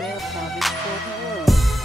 Mail Province for the world.